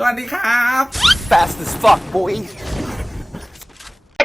สวัสดีครับ fast as fuck boy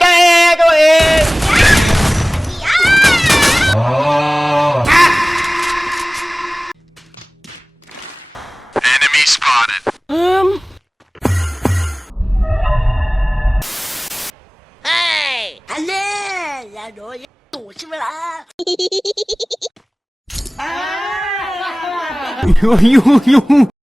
แกตัวเองฮัลโหลอย่าโดนตู่ใช่ไหมล่ะ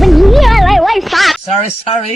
มันเหี้ยอะไรไวะไอ้สัตว์ sorry sorry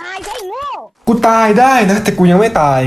ตายใช่โง่กูตายได้นะ แต่กูยังไม่ตาย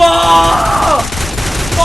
บอโ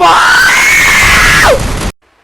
บอ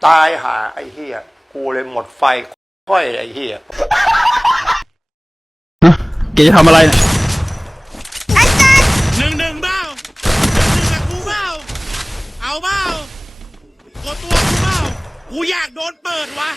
ตายหาไอ้เฮียกูเลยหมดไฟค่อยไอ้เฮียแกจะทำอะไรเนี่ยหนึ่งหนึ่งเบ้าหนึ่งหนึ่งกับกูเบ้าเอาเบ้ากดตัวกูเบ้ากูอยากโดนเปิดวะ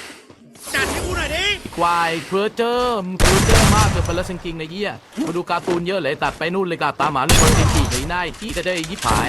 จัดให้กูหน่อยดิ ควายเพื่อเจอร์มึงเพอเจอร์มากเกินไปแล้วจริงๆในะเยี่ยมาดูการ์ตูนเยอะเลยตัดไปนู่นเลยกาตาหมาลูกคนจริงๆเลยนาที่จะได้ยิบหาย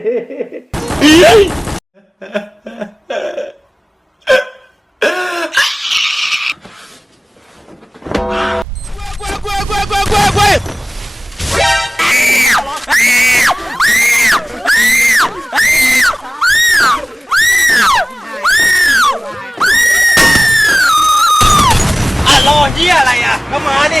รอเหี้ยอะไรอะก็มาดิ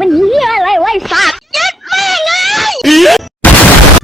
มันเหี้ยอะไรไวะไอ้สัตว์ยัดแม่งเลย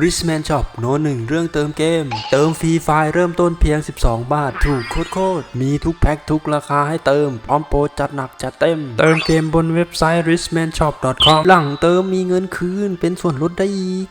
ริสแมนช็อปโน้ตหนึ่งเรื่องเติมเกม เติมฟรีไฟล์เริ่มต้นเพียง 12 บาท ถูกโคตรๆมีทุกแพ็คทุกราคาให้เติม พร้อมโปรจัดหนักจัดเต็ม เติมเกมบนเว็บไซต์ rismanshop.com หลังเติมมีเงินคืนเป็นส่วนลดได้อีก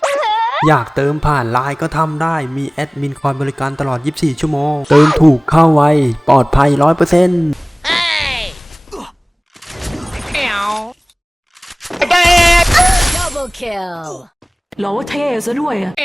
อยากเติมผ่านไลน์ก็ทำได้ มีแอดมินคอยบริการตลอด 24 ชั่วโมง เติมถูกเข้าไว ปลอดภัย 100% Double kill เราว่าเท่ซะด้วยอะแ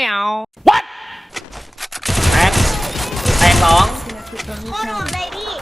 ตกแตกสองโคตรโหดเลยพี่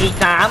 อีกสาม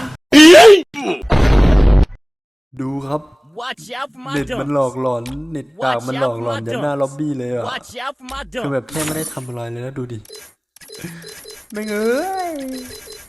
ดูครับ Watch out for my เน็ตมันหลอกหลอน เน็ตกากมันหลอกหลอนยันหน้าล็อบบี้เลยอะ Watch out for my คือแบบแค่ไม่ได้ทำอะไรเลยนะดูดิ ไม่งเอ้ย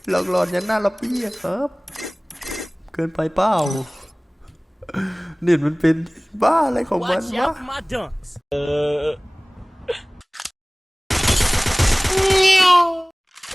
หลอกหลอนยันหน้าล็อบบี้อะครับ เกินไปเป้าเน็ตมันเป็นบ้าอะไรของมันวะเออ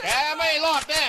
แกไม่รอดแน่